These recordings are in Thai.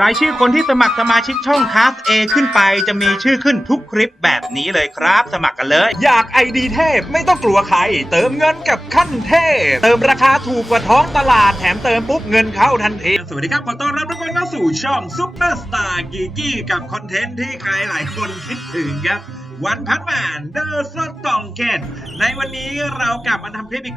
รายชื่อคนที่สมัครสมาชิกช่องค a s A ขึ้นไปจะมีชื่อขึ้นทุกคลิปแบบนี้เลยครับ สมัครกันเลย อยากไอดีเทพไม่ต้องกลัวใคร เติมเงินกับขั้นเทพ เติมราคาถูกกว่าท้องตลาดแถมเติมปุ๊บเงินเข้าทันที สวัสดีครับ ขอต้อนรับทุกคนเข้าสู่ช่องซุปเปอร์สตาร์กีกี้กับคอนเทนต์ที่ใครหลายคนคิดถึงครับวันพันแมนเดอร์สตองเกนในวันนี้เรากลับมาทำคลิปอีก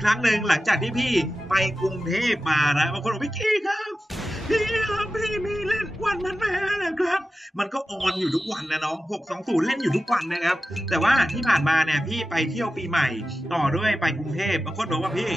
ครั้งหนึ่งหลังจากที่พี่ไปกรุงเทพมานะบางคนบอกพี่กี้ครับ พี่ครับพี่มีเล่นวันพันแมนนะครับ มันก็ออนอยู่ทุกวันนะน้อง 620 เล่นอยู่ทุกวันนะครับ แต่ว่าที่ผ่านมาเนี่ยพี่ไปเที่ยวปีใหม่ ต่อด้วยไปกรุงเทพบางคนบอกว่าพี่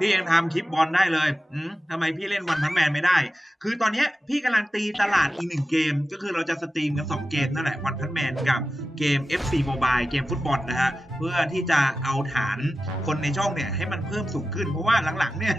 พี่ยังทำคลิปบอลได้เลยอืมทำไมพี่เล่นวันพันแมนไม่ได้ คือตอนนี้พี่กำลังตีตลาดอีกหนึ่งเกม ก็คือเราจะสตรีมกัน2เกมนั่นแหละวันพันแมนกับเกม FC Mobile เกมฟุตบอลนะฮะ เพื่อที่จะเอาฐานคนในช่องเนี่ยให้มันเพิ่มสูงขึ้น เพราะว่าหลังๆเนี่ย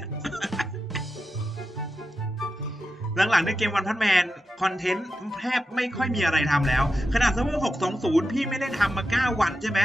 หลังๆในเกมวันพันแมนคอนเทนต์แทบไม่ค่อยมีอะไรทำแล้ว ขนาดเซิร์ฟเวอร์620 พี่ไม่ได้ทำมา 9 วันใช่ไหม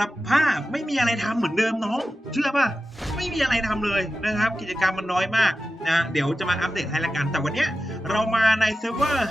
สภาพไม่มีอะไรทำเหมือนเดิมน้อง เชื่อป่ะ ไม่มีอะไรทำเลยนะครับ กิจกรรมมันน้อยมากนะเดี๋ยวจะมาอัปเดตให้ละกัน แต่วันเนี้ยเรามาในเซิร์ฟเวอร์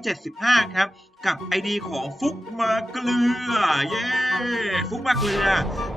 575 ครับ กับ ID ของฟุกมาเกลือ เย้ฟุกมาเกลือ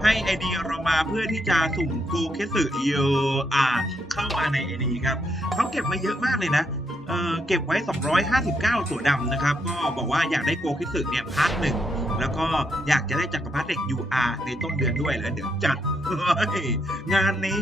ให้ ID เรามาเพื่อที่จะสุ่มโกเคสึเยอาเข้ามาใน ID ครับเขาเก็บมาเยอะมากเลยนะเออเก็บไว้ 259 ตัวดำนะครับ ก็บอกว่าอยากได้โกคิสึเนี่ยพาร์ทหนึ่ง แล้วก็อยากจะได้จักรพรรดิเด็ก UR ในต้นเดือนด้วยแล้วเดี๋ยวจัดเฮ้ยงานนี้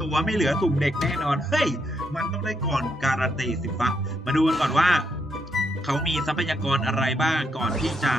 ตัวไม่เหลือสุ่มเด็กแน่นอน เฮ้ย มันต้องได้ก่อนการันตีสิฟะมาดูกันก่อนว่า เขามีทรัพยากรอะไรบ้างก่อนที่จะ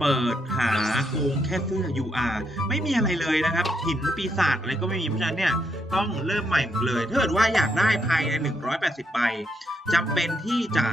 เปิดหาโกงแค่เสื้อ UR ไม่มีอะไรเลยนะครับ หินปีศาจอะไรก็ไม่มีเพราะฉะนั้นเนี่ย ต้องเริ่มใหม่หมดเลยถ้าเกิดว่าอยากได้ภายใน 180ใบจำเป็นที่จะ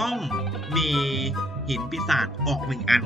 ต้องมี หินปีศาจออกหนึ่งอัน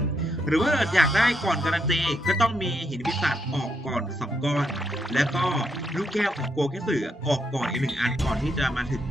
หรือว่าอยากได้ก่อนการันตีก็ต้องมีหินปีศาจออกก่อนสองก้อน แล้วก็ลูกแก้วของโกแคสือออกก่อนอีกหนึ่งอันก่อนที่จะมาถึง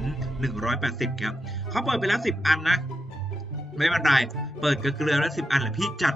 180 ครับเขาเปิดไปแล้ว 10 อันนะ ไม่เป็นไร เปิดกระเกลือล้ว10อันแหละพี่จัด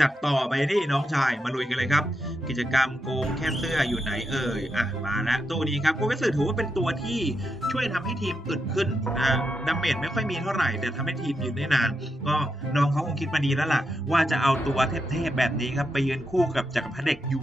จัดต่อไปที่น้องชายมาลุยกันเลยครับ กิจกรรมโกงแค่เสื้ออยู่ไหนเอ่ยอะมาแล้วตัวนี้ครับโกงแค่เสื้อถือว่าเป็นตัวที่ช่วยทำให้ทีมอึดขึ้นนะดาเมจไม่ค่อยมีเท่าไหร่ แต่ทำให้ทีมยืนได้นาน ก็น้องเขาคงคิดมาดีแล้วล่ะ ว่าจะเอาตัวเทพๆแบบนี้ครับไปยืนคู่กับจักรพรรดิเด็กยู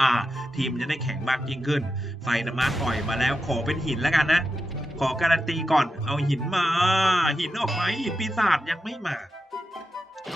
อ่าทีมจะได้แข็งมากยิ่งขึ้น ไฟนมาปล่อยมาแล้วขอเป็นหินแล้วกันนะ ขอการันตีก่อนเอาหินมา หินออกไหมหินปีศาจยังไม่มา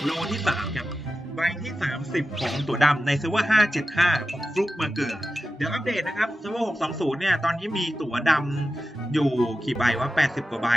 โลที่3ครับใบที่ 30 ของตัวดำในเซิร์ฟเวอร์ 575 ของฟลุกมาเกิดเดี๋ยวอัปเดตนะครับเซิร์ฟเวอร์ 620 เนี่ย ตอนนี้มีตั๋วดำอยู่กี่ใบว่า80 กว่าใบ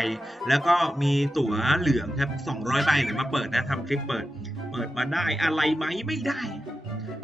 แล้วก็มีตั๋วเหลืองครับ 200 ใบเดี๋ยวมาเปิดนะทำคลิปเปิด เปิดมาได้อะไรไหมไม่ได้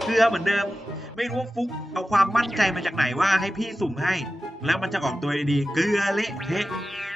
เกลือเหมือนเดิม ไม่รู้ว่าฟุกเอาความมั่นใจมาจากไหนว่าให้พี่สุ่มให้ แล้วมันจะออกตัวดีเกลือเละเทะ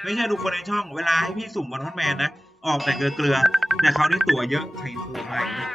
ไม่ใช่ดูคนในช่องเวลาให้พี่สุ่มวันพันแมนนะ ออกแต่เกลือเกลือแต่เขาวนี่ตัวเยอะใครโทรมาเนี่ย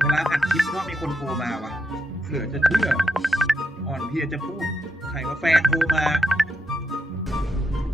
เวลาอัดคลิปชอบมีคนโทรมาวะเหลือจะเชื่ออ่อนเพียจะพูดใครว่าแฟนโทรมา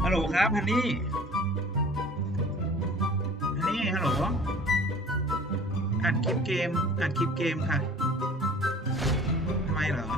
ฮัลโหลครับฮันนี่ฮันนี่ฮัลโหลอัดคลิปเกมอัดคลิปเกมค่ะทำไมเหรอ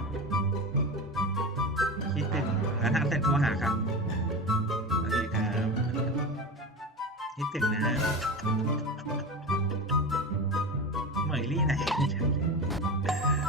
เหมยลี่ไหน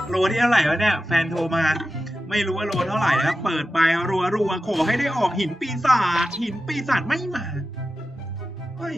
โลที่เท่าไหร่วะเนี่ย แฟนโทรมา ไม่รู้ว่าโลเท่าไหร่นะครับ เปิดไปรัวรัวๆขอให้ได้ออกหินปีศาจหินปีศาจไม่มา เฮ้ย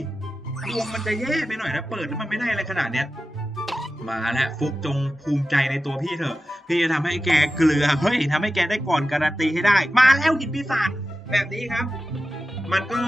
ดวงมันจะแย่ไปหน่อยนะ เปิดแล้วมันไม่ได้อะไรขนาดเนี้ยมาแล้วฟุกจงภูมิใจในตัวพี่เถอะ พี่จะทำให้แกเกลือ เฮ้ยทำให้แกได้ก่อนการันตีให้ได้ มาแล้วหินปีศาจแบบนี้ครับ มันก็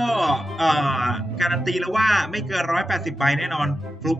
การันตีแล้วว่าไม่เกิน 180 ใบแน่นอนฟลุก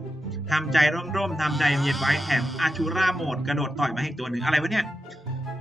ทำใจร่มๆทำใจเย็นไว้แถมอาชูราโหมดกระโดดต่อยมาให้อีกตัวหนึ่งอะไรวะเนี่ย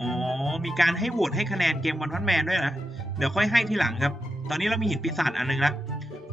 อ๋อ มีการให้โหวตให้คะแนนเกมวันพันแมนด้วยนะ เดี๋ยวค่อยให้ทีหลังครับ ตอนนี้เรามีหินปีศาจอันหนึงล้ว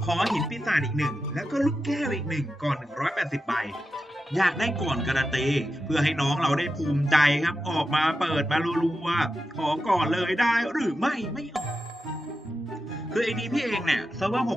ขอหินปีศาจอีกหนึ่ง แล้วก็ลูกแก้วอีกหนึ่งก่อน 180 ใบ อยากได้ก่อนการันตี เพื่อให้น้องเราได้ภูมิใจครับ ออกมาเปิดมารัวๆขอก่อนเลยได้หรือไม่ไม่ออก คือไอดีพี่เองเนี่ยเซิร์ฟเวอร์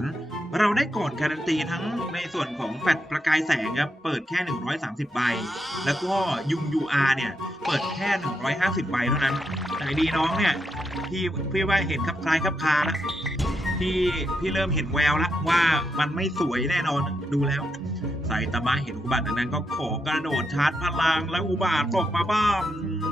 620 เราได้ก่อนการันตีทั้งในส่วนของแฟลชประกายแสงครับ เปิดแค่ 130 ใบ แล้วก็ยุง UR เนี่ย เปิดแค่ 150 ใบเท่านั้นแต่ไอดีน้องเนี่ยพี่พี่ว่าเห็นครับคล้ายครับคาแล้วพี่ที่พี่เริ่มเห็นแววแล้วว่ามันไม่สวยแน่นอนดูแล้วไซตามะเห็นอุบัติดังนั้นก็ขอกระโดดชาร์จพลังแล้วอุบาทตกมาบ้าม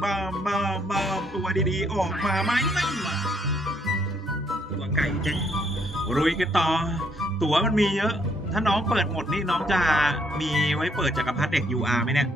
บ้ามบ้ามบ้ามตัวดีๆ ออกมาไหมไม่มา ไก่เจ๊งรุยกันต่อ ตั๋วมันมีเยอะ ถ้าน้องเปิดหมดนี่น้องจะมีไว้เปิดจักรพรรดิเด็ก UR ไหมเนี่ย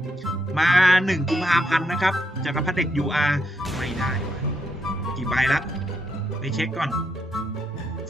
มาหนึ่งกุมภาพันธ์นะครับ จักรพรรดิเด็ก UR ไม่ได้กี่ใบละไปเช็คก่อน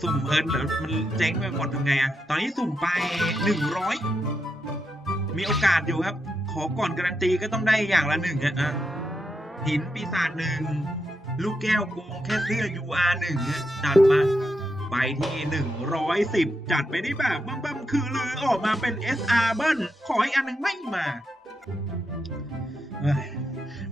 สุ่มเพลินเหรอมันเจ๊งไปหมดทำไงอะตอนนี้สุ่มไปหนึ่งร้อยมีโอกาสอยู่ครับ ขอก่อนการันตีก็ต้องได้อย่างละหนึ่งอะอะหินปีศาจหนึ่ง ลูกแก้วโกงแค่เสื้อ UR หนึ่งจัดมาใบที่หนึ่งร้อยสิบจัดไปได้แบบบั้มบั้มคือลือออกมาเป็น SR เบิ้ลขออีกอันหนึ่งไม่มา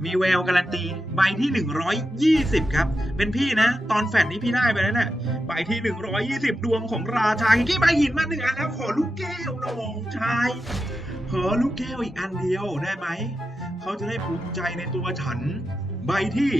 มีแววการันตี ใบที่ 120 ครับ เป็นพี่นะ ตอนแฟดนี้พี่ได้ไปแล้วเนี่ยใบที่ 120 ดวงของราชากี้ใบหินมาหนึ่งอันแล้วขอลูกแก้วน้องชายขอลูกแก้วอีกอันเดียวได้ไหม เขาจะได้ภูมิใจในตัวฉัน ใบที่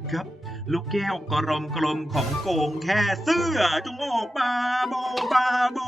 130 ครับ ลูกแก้วกลมกลมๆของโกงแค่เสื้อจงออกมาโบบาโบ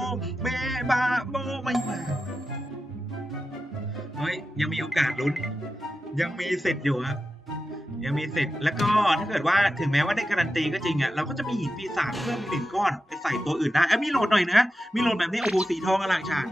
เบบาโบไม่มาเฮ้ยยังมีโอกาสลุ้น ยังมีสิทธิ์อยู่ครับยังมีสิทธิ์แล้วก็ถ้าเกิดว่าถึงแม้ว่าได้การันตีก็จริงอะเราก็จะมีหินปีศาจเพิ่มหนึ่งก้อนไปใส่ตัวอื่นได้เอ้ยมีโหลดหน่อยนะมีโหลดแบบนี้โอ้โหสีทองอลังชาน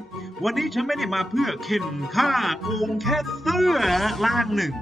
วันนี้ฉันไม่ได้มาเพื่อเข็นค่าโกงแค่เสื้อล่างหนึ่ง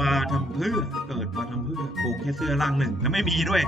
มาทำเพื่อเกิดมาทำเพื่อโกงแค่เสื้อล่างหนึ่งแล้วไม่มีด้วย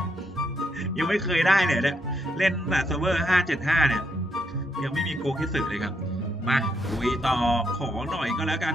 ยังไม่เคยได้เลยเนี่ยเล่นแต่เซิร์ฟเวอร์ 575 เนี่ย ยังไม่มีโกงแค่สึเลยครับ มาคุยต่อขอหน่อยก็แล้วกัน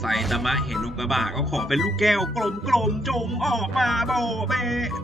ใส่ตะมะเห็นลูกกระบะก็ขอเป็นลูกแก้วกลมๆจงออกมาโบเบ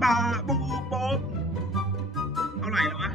ปาบูบบเท่าไหร่แล้ววะ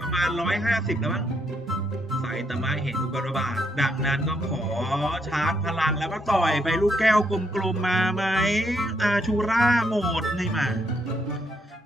ประมาณ 150แล้วมั้ง ใส่ตะมะเห็นลูกกระบะดังนั้นก็ขอชาร์จพลังแล้วก็ต่อยไปลูกแก้วกลมๆมาไหมอาชูร่าโหมดไม่มา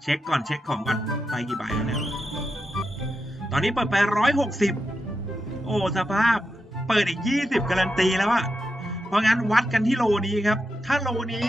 เช็คก่อนเช็คของก่อนไปกี่ใบแล้วเนี่ยตอนนี้เปิดไป 160 โอ้ สภาพเปิดอีก 20 การันตีแล้วอะเพราะงั้นวัดกันที่โลนี้ครับ ถ้าโลนี้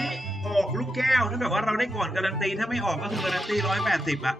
ออกลูกแก้วถ้าแบบว่าเราได้ก่อนการันตี ถ้าไม่ออกก็คือการันตี 180อะ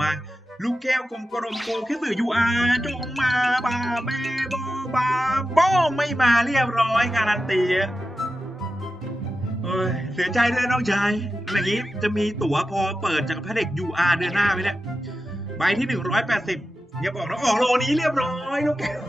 มา ลูกแก้วกลมกลมโกแค่สื่อ UR จงมาบาเบบอบาโบไม่มาเรียบร้อยการันตีเอ้ยเสียใจด้วยน้องชายอย่างนี้จะมีตั๋วพอเปิดจากพระเด็ก UR เดือนหน้าไหมเนี่ยใบที่180อยแปดสิบอย่าบอกนะออกโลนี้เรียบร้อยลูกแก้ว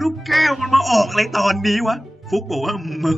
ลูกแก้วมันมาออกอะไรตอนนี้วะ ฟุกบอกว่ามึง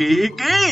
กีกี้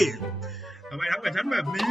ทำไมทำกับฉันแบบนี้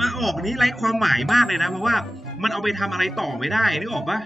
มาออกนี้ไร้ความหมายมากเลยนะ เพราะว่ามันเอาไปทำอะไรต่อไม่ได้นึกออกปะ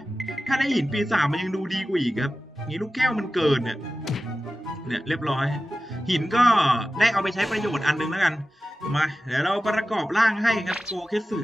ถ้าได้หินปีศาจมันยังดูดีกว่าอีกครับนี้ลูกแก้วมันเกินเนี่ยเนี่ยเรียบร้อย หินก็ได้เอาไปใช้ประโยชน์อันหนึงแล้วกัน มาเดี๋ยวเราประกอบร่างให้ครับโกเคสึ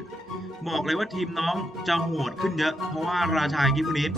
บอกเลยว่าทีมน้องจะโหดขึ้นเยอะ เพราะว่าราชากิฟนี้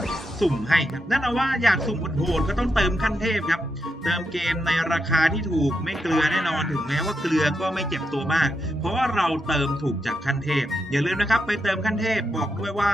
สุ่มให้ครับนั่นเอาว่าอยากสุ่มโหดก็ต้องเติมขั้นเทพครับ เติมเกมในราคาที่ถูกไม่เกลือแน่นอนถึงแม้ว่าเกลือก็ไม่เจ็บตัวมาก เพราะว่าเราเติมถูกจากขั้นเทพ อย่าลืมนะครับไปเติมขั้นเทพบอกด้วยว่า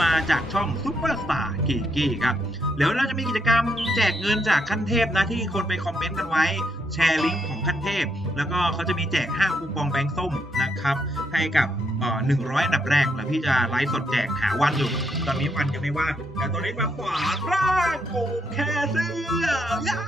มาจากช่องซุปเปอร์สตาร์กีกี้ครับเดี๋ยวเราจะมีกิจกรรมแจกเงินจากขั้นเทพนะที่คนไปคอมเมนต์กันไว้แชร์ลิงก์ของขั้นเทพ แล้วก็เขาจะมีแจก 5 คูปองแบงค์ส้มนะครับ ให้กับเอ่อ100อันดับแรกแล้วพี่จะไลฟ์สดแจกหาวันอยู่ ตอนนี้วันยังไม่ว่าง แต่ตอนนี้มาขวาร่างโกงแค่เสื้อยา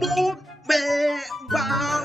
บูมเบบาว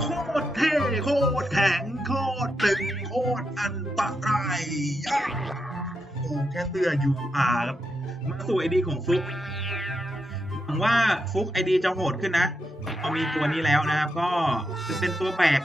โคตรเท่โคตรแข็งโคตรตึงโคตรอันตรายโกงแค่เสื้อ UR ครับมาสู่ไอดีของฟลุก หวังว่าฟุกไอดีจะโหดขึ้นนะพอมีตัวนี้แล้วนะครับ ก็จะเป็นตัวแปลก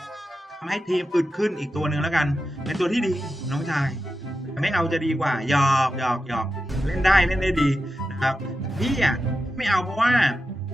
ทำให้ทีมอึดขึ้นอีกตัวหนึ่งแล้วกัน เป็นตัวที่ดีน้องชาย ไม่เอาจะดีกว่าหยอกหยอกหยอกเล่นได้เล่นได้ดีนะครับพี่อะไม่เอาเพราะว่า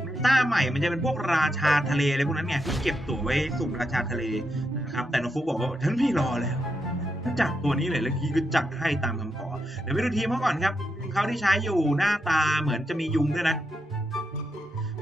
เมตาใหม่มันจะเป็นพวกราชาทะเลอะไรพวกนั้นไงที่เก็บตั๋วไว้สุ่มราชาทะเลนะครับแต่นฟุกบอกว่าฉันพี่รอแล้วจัดตัวนี้เลยแล้วกี้ก็จัดให้ตามคำขอเดี๋ยวไปดูทีมเขาก่อนครับเขาที่ใช้อยู่หน้าตาเหมือนจะมียุงด้วยนะ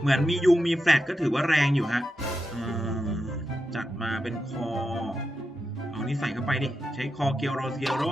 เหมือนมียุงมีแฟลตก็ถือว่าแรงอยู่ฮะจัดมาเป็นคอ เอานี่ใส่เข้าไปดิ ใช้คอเกียวโรเกียวโร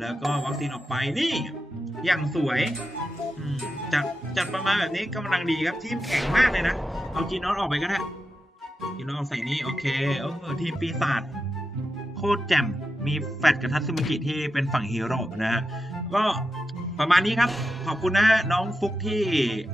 แล้วก็วัคซีนออกไปนี่อย่างสวยจัดจัดประมาณแบบนี้กำลังดีครับทีมแข็งมากเลยนะ เอาจีนอตออกไปก็ได้จีนอตเอาใส่นี่โอเคเออทีมปีศาจโคตรแจ่มมีแฟดกับทัตสึมิกิที่เป็นฝั่งฮีโร่นะฮะก็ ประมาณนี้ครับ ขอบคุณนะฮะน้องฟุกที่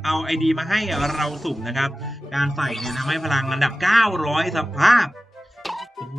เอาไอดีมาให้เราสุ่มนะครับ การใส่เนี่ยทำให้พลังอันดับ 900 สภาพ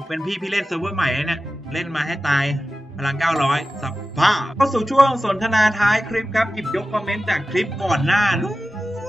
เป็นพี่พี่เล่นเซิร์ฟเวอร์ใหม่เนี่ยเล่นมาให้ตายพลัง 900 สภาพเข้าสู่ช่วงสนทนาท้ายคลิปครับ หยิบยกคอมเมนต์จากคลิปก่อนหน้านู้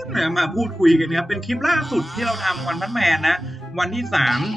นมาพูดคุยกันครับ เป็นคลิปล่าสุดที่เราทำวันพันแมนนะ วันที่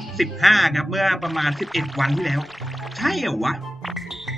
3 15 ครับ เมื่อประมาณ 11 วันที่แล้ว ใช่เหรอวะ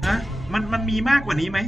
ฮะมันมันมีมากกว่านี้ไหม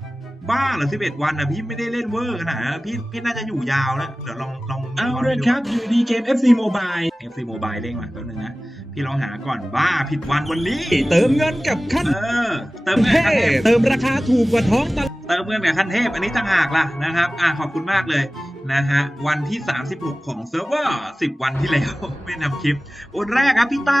บ้าเหรอ11วันอะพี่ไม่ได้เล่นเวอร์ขนาดนั้นพี่พี่น่าจะอยู่ยาวนะเดี๋ยวลองลองเอาย้นเลไปยดูครับอยู่ดีเกม FC Mobile FC Mobile เด้งมาแป๊บนึงนะพี่ลองหาก่อนบ้าผิดวันวันนี้ เติมเงินกับขั้นเออเติมเงินเทขั้นเทพพเติมราคาถูกกว่าท้องตลาดเติมเงินกับขั้นเทพอันนี้ต่างหากล่ะนะครับอะขอบคุณมากเลยนะฮะวันที่ 36 ของเซิร์ฟเวอร์10 วันที่แล้ว ไม่นำคลิปวันแรกครับพี่ต้า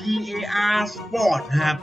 TAR Sport นะครับ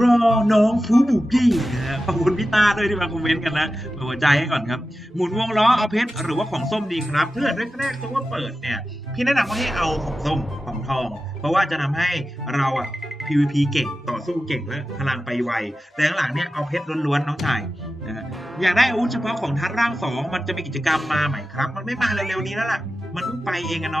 รอน้องฟูบุกี้นะฮะขอบคุณพี่ตาด้วยที่มาคอมเมนต์กันนะเปิดหัวใจให้ก่อนครับ หมุนวงล้อเอาเพชรหรือว่าของส้มดีครับถ้าเกิดแรกๆตัวว่าเปิดเนี่ย พี่แนะนำว่าให้เอาของส้มของทอง เพราะว่าจะทำให้เราอะ PVP เก่งต่อสู้เก่งและพลังไปไว แต่ข้างหลังเนี่ยเอาเพชรล้วนๆน้องชายนะฮะอยากได้อาวุธเฉพาะของทัดร่างสองมันจะมีกิจกรรมมาใหม่ครับ มันไม่มาเร็วๆนี้แล้วล่ะ มันเพิ่งไปเองอะน้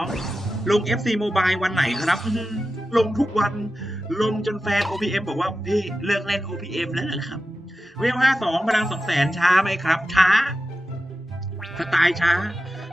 อง ลง FC Mobile วันไหนครับอื้อหือลงทุกวัน ลงจนแฟน OPM บอกว่าพี่เลิกเล่น OPM แล้วเหรอครับ เวล52พลัง2แสนช้าไหมครับ ช้าสไตล์ช้า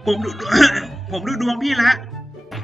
ผมดูผมดูดวงพี่ละ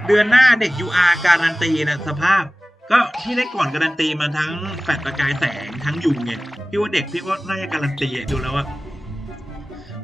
เดือนหน้าเด็ก UR การันตีนะสภาพ ก็พี่ได้ก่อนการันตีมาทั้งแฟลชประกายแสงทั้งยุงไงพี่ว่าเด็กพี่ว่าน่าจะการันตีดูแล้วว่า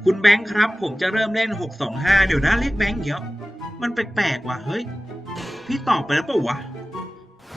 คุณแบงค์ครับ ผมจะเริ่มเล่น 625 เดี๋ยวนะเรียกแบงค์เดี๋ยวมันแปลกๆว่ะเฮ้ย พี่ตอบไปแล้วเปล่าวะ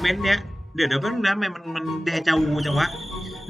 เม้นเนี้ย เดี๋ยวเดี๋ยวแป๊บนึงนะมันมันมันเดจาวูจังวะ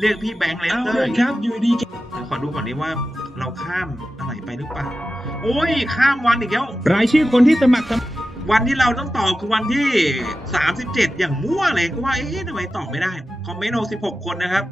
เรียกพี่แบงค์เลสเอาเตอเลร์ยครับอยู่ดีเกมขอดูก่อนดิว่าเราข้ามอะไรไปหรือเปล่า โอ้ย ข้ามวันอีกแล้ว รายชื่อคนที่สมัครสมัครวันที่เราต้องตอบคือวันที่ 37 อย่างมั่วเลยก็ว่า เอ๊ะทำไมตอบไม่ได้ คอมเมนต์16คนนะครับ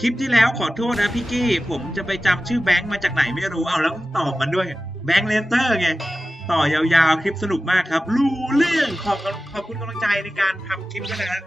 คลิปที่แล้วขอโทษนะพี่กี้ ผมจะไปจำชื่อแบงค์มาจากไหนไม่รู้ เอาแล้วตอบมันด้วย แบงค์เลสเตอร์ไง ต่อยาวๆ คลิปสนุกมากครับ รู้เรื่องขอบขอบคุณกำลังใจในการทำคลิปด้วยนะ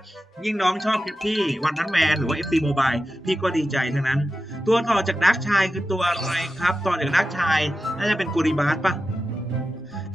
ยิ่งน้องชอบคลิปที่วันทันแมนหรือว่า FC Mobile พี่ก็ดีใจทั้งนั้น ตัวต่อจากดักชายคือตัวอะไรครับ ต่อจากดักชายน่าจะเป็นกูริบาสปะ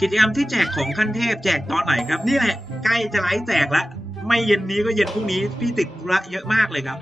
กิจกรรมที่แจกของขั้นเทพแจกตอนไหนครับนี่แหละใกล้จะไลฟ์แจกแล้วไม่เย็นนี้ก็เย็นพรุ่งนี้พี่ติดธุระเยอะมากเลยครับ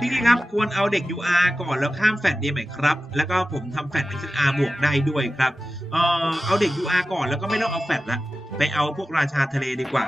พี่นี่ครับควรเอาเด็ก UR ก่อนแล้วข้ามแฟดดีไหมครับ แล้วก็ผมทำแฟด XR บวกได้ด้วยครับเอ่อเอาเด็ก UR ก่อนแล้วก็ไม่ต้องเอาแฟดละไปเอาพวกราชาทะเลดีกว่า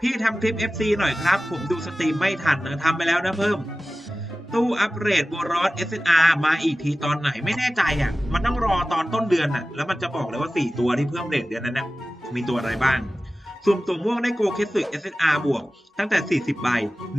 พี่ทำคลิป FC หน่อยครับ ผมดูสตรีมไม่ทันนะทำไปแล้วนะเพิ่ม ตู้อัปเกรดบัวรอส SNR มาอีกทีตอนไหนไม่แน่ใจอะมันต้องรอตอนต้นเดือนอะแล้วมันจะบอกเลยว่า 4 ตัวที่เพิ่มเรทเดือนนั้นนะมีตัวอะไรบ้าง สุ่มตัวม่วงได้โกเคสึ SNR บวก ตั้งแต่ 40 ใบ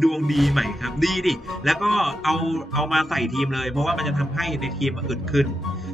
ดวงดีใหม่ครับ ดีดิ แล้วก็เอาเอามาใส่ทีมเลย เพราะว่ามันจะทำให้ในทีมมันอึดขึ้น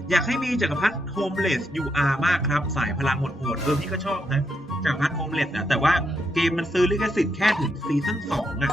อยากให้มีจักรพรรดิ Homeless UR มากครับ สายพลังโหดๆเออพี่ก็ชอบนะจักรพรรดิโฮมเลสนะแต่ว่าเกมมันซื้อลิขสิทธิ์แค่ถึงซีซั่น2อะ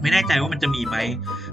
ไม่แน่ใจว่ามันจะมีไหม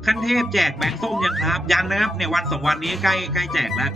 ขั้นเทพแจกแบงค์ส้มยังครับ ยังนะครับในวันสองวันนี้ใกล้ใกล้แจกแล้ว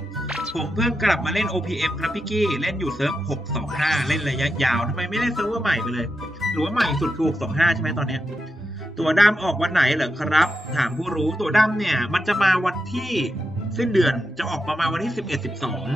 ผมเพิ่งกลับมาเล่น OPM ครับพี่กี้ เล่นอยู่เซิร์ฟ 625 เล่นระยะยาวทำไมไม่เล่นเซิร์ฟเวอร์ใหม่ไปเลย หรือว่าใหม่สุดคือ 625 ใช่ไหมตอนเนี้ยตัวดำออกวันไหนเหรอครับ ถามผู้รู้ตัวดำเนี่ย มันจะมาวันที่สิ้นเดือนจะออกประมาณวันที่ 11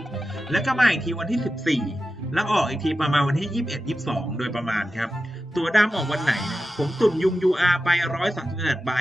12 แล้วก็มาอีกทีวันที่ 14 แล้วออกอีกทีประมาณวันที่ 21 22 โดยประมาณครับ ตัวดำออกวันไหนนี่ยผมตุ่มยุง UR ไป138ใบ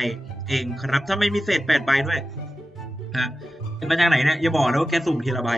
เองครับ ถ้าไม่มีเศษ8ใบด้วยฮะเป็นมาจากไหนเนี่ยอย่าบอกนะว่าแกสุ่มทีละใบ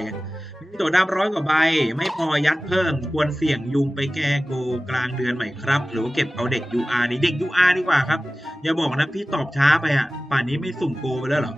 มีตัวดำร้อยกว่าใบ ไม่พอยัดเพิ่ม ควรเสี่ยงยุงไปแก้โกกลางเดือนใหม่ครับ หรือว่าเก็บเอาเด็ก UR ดีเด็ก UR ดีกว่าครับ อย่าบอกนะพี่ตอบช้าไปอะป่านนี้ไม่สุ่มโกไปแล้วเหรอ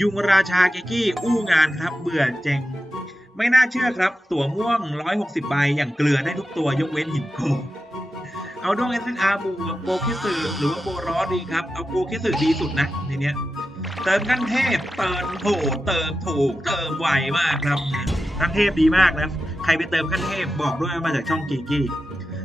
ยุงราชาเกกี้อู้งานครับ เบื่อเจงไม่น่าเชื่อครับ ตัวม่วง 160 ใบ อย่างเกลือได้ทุกตัวยกเว้นหินโก เอาดวง SNR บูโกคิสึหรือว่าโบรอดีครับ เอาโกคิสึดีสุดนะในเนี้ย เติมขั้นเทพ เติมโหเติมถูก เติมไวมากครับขั้นเทพดีมากนะ ใครไปเติมขั้นเทพบอกด้วยว่ามาจากช่องกีกี้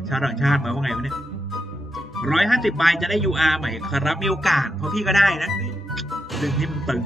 ชาวต่างชาติมาว่าไงวะเนี่ยร้อยห้าสิบใบจะได้ UR ใหม่ครับมีโอกาสเพราะพี่ก็ได้นะดึงที่มันตึง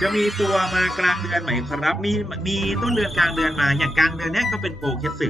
จะมีตัวมากลางเดือนไหมครับ มีมีต้นเดือนกลางเดือนมาอย่างกลางเดือนนี้ก็เป็นโปรเคสสึ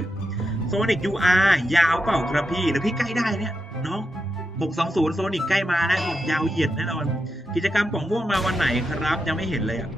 โซนิก UR ยาวเปล่าครับพี่หรือพี่ใกล้ได้เนี่ยน้อง620โซนิกใกล้มานะบอกยาวเหยียดแน่นอน กิจกรรมป่องม่วงมาวันไหนครับ ยังไม่เห็นเลยอะ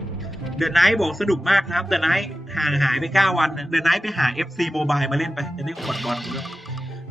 เดอะไนท์บอกสนุกมากครับเดอะไนท์ห่างหายไป 9 วันเดอะไนท์ไปหา FC Mobile มาเล่นไป จะได้ขวดบอลด้วย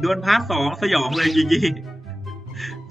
ดวลพาร์ทสองสยองเลยยี่ยี่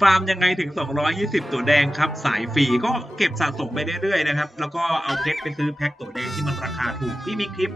ฟาร์มยังไงถึง 220 ตัวแดงครับ สายฟรีก็เก็บสะสมไปเรื่อยๆนะครับ แล้วก็เอาเพชรไปซื้อแพ็คตัวแดงที่มันราคาถูกที่มีคลิป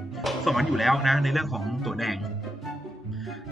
สอนอยู่แล้วนะในเรื่องของตัวแดง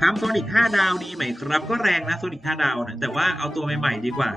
ทำโซนิก5ดาวดีไหมครับ ก็แรงนะโซนิก5ดาวนะแต่ว่าเอาตัวใหม่ๆดีกว่า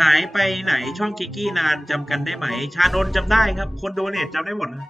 หายไปไหนช่องกิกกี้นานจำกันได้ไหม ชานนจำได้ครับ คนโดเนทจำได้หมดนะ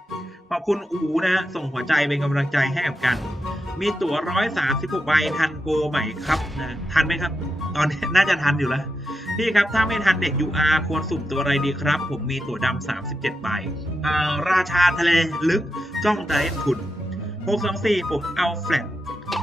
ขอบคุณอูนะฮะส่งหัวใจเป็นกำลังใจให้กับกัน มีตั๋ว136ใบทันโกไหม่ครับนะทันไหมครับ ตอนนี้น่าจะทันอยู่แล้วพี่ครับ ถ้าไม่ทันเด็ก UR ควรสุ่มตัวอะไรดีครับ ผมมีตั๋วดำ37ใบอ่าราชาทะเลลึกจ้องใจเล่นขุน624ผมเอาแฟลต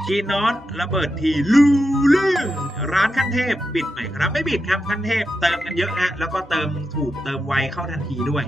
กีนอตระเบิดทีลูลื่นร้านขั้นเทพปิดไหมครับ ไม่ปิดครับขั้นเทพเติมกันเยอะนะแล้วก็เติมถูกเติมไวเข้าทันทีด้วย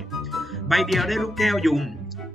ใบเดียวได้ลูกแก้วยุง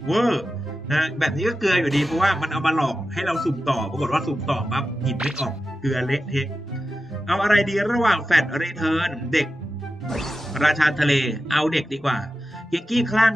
เวอร์นะแบบนี้ก็เกลืออยู่ดีเพราะว่ามันเอามาหลอกให้เราสุ่มต่อปรากฏว่าสุ่มต่อปั๊บหยิบไม่ออกเกลือเละเทะเอาอะไรดีระหว่างแฟดรีเทิร์นเด็ก ราชาทะเลเอาเด็กดีกว่าเกกกี้คลั่ง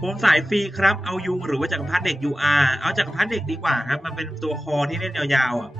ผมสายฟรีครับ เอายุงหรือว่าจักรพรรดิเด็ก UR เอาจักรพรรดิเด็กดีกว่าครับ มันเป็นตัวคอที่เล่นยาวๆอะ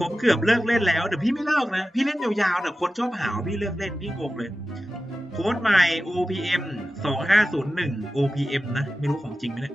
ผมเกือบเลิกเล่นแล้วแต่พี่ไม่เลิกนะ พี่เล่นยาวๆแต่คนชอบหาว่าพี่เลิกเล่นพี่งงเลยโค้ดใหม่ OPM 2501 OPM นะ ไม่รู้ของจริงไหมเนี่ย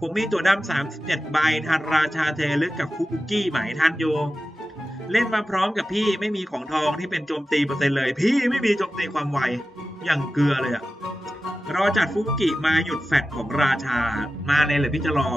ผมมีตัวดำ37ใบทันราชาเทลึกกับคุกกี้หมทันโย เล่นมาพร้อมกับพี่ไม่มีของทองที่เป็นโจมตีเปอร์เซ็นต์เลย พี่ไม่มีโจมตีความไวอย่างเกลือเลยอะ รอจัดฟุกุกิมาหยุดแฟดของราชา มาเลยเหรือพี่จะรอ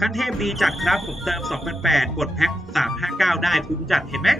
ขั้นเทพดีจัดครับผมเติม 2,800กดแพ็ค359 ได้คุ้มจัดเห็นไหม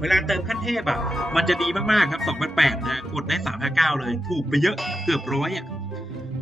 เวลาเติมขั้นเทพอะ มันจะดีมากๆครับ2,800นะ กดได้359เลย ถูกไปเยอะเกือบร้อยอะ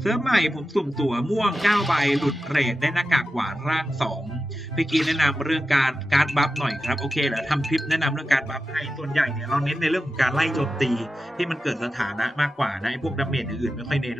เสื้อใหม่ผมสุ่มตั๋วม่วง 9 ใบ หลุดเรทได้หน้ากากหวานร่าง 2 พี่กีแนะนำเรื่องการการบัฟหน่อยครับ โอเคเดี๋ยวทำคลิปแนะนำเรื่องการบัฟให้ ส่วนใหญ่เนี่ยเราเน้นในเรื่องของการไล่โจมตีที่มันเกิดสถานะมากกว่านะไอ้พวกดาเมจอื่นๆไม่ค่อยเน้น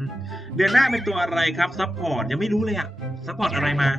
เดือนหน้าเป็นตัวอะไรครับซัพพอร์ตยังไม่รู้เลยอะซัพพอร์ตอะไรมา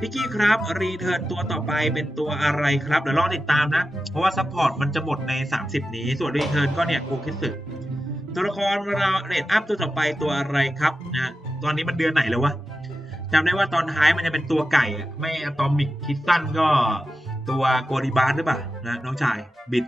พี่กี้ครับรีเทิร์นตัวต่อไปเป็นตัวอะไรครับเดี๋ยวรอติดตามนะ เพราะว่าซัพพอร์ตมันจะหมดใน 30 นี้ ส่วนรีเทิร์นก็เนี่ยโกคิสึ ตัวละครเราเรทอัพตัวต่อไปตัวอะไรครับนะตอนนี้มันเดือนไหนแล้ววะจำได้ว่าตอนท้ายมันจะเป็นตัวไก่อะไม่อะตอมิกคิดสั้นก็ตัวโกดิบาร์หรือเปล่านะน้องชายบิด